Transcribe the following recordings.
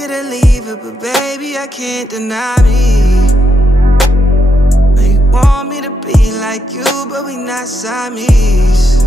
it or leave it, but baby, I can't deny me. Now you want me to be like you, but we not Siamese.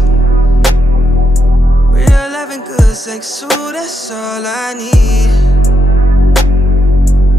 Real love and good sex, too, that's all I need.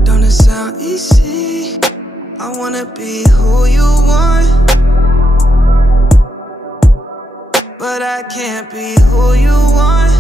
Don't it sound easy? I wanna be who you want. But I can't be who you want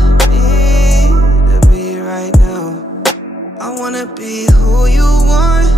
be who you want.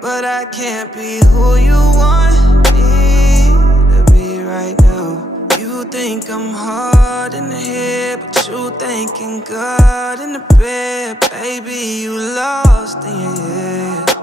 But I can't be who you want me to be right now. You think I'm hard in the head, but you thanking God in the bed. Baby, you lost in your head.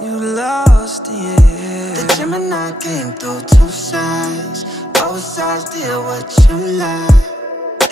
You lost in your head. The Gemini came through two sides. Both sides did what you like.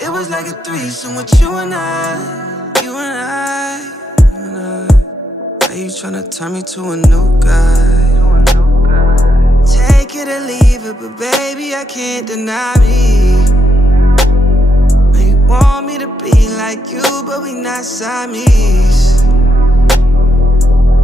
It was like a threesome with you and I. You and I. You and I. Now you tryna turn me to a new guy. Take it or leave it, but baby, I can't deny me. Now you want me to be like you, but we not Siamese.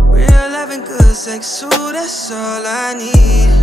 Real love and good sex, too, that's all I need.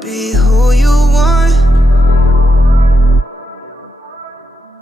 Be who you want.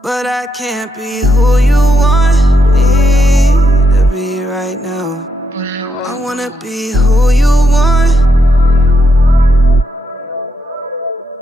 But I can't be who you want me to be right now. I wanna be who you want.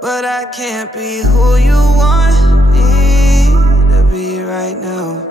But I can't be who you want me to be right now.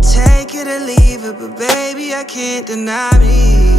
Take it or leave it, but baby, I can't deny me.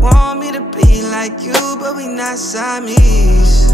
Want me to be like you, but we not Siamese.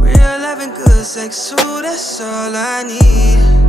Real love and good sex, too, that's all I need.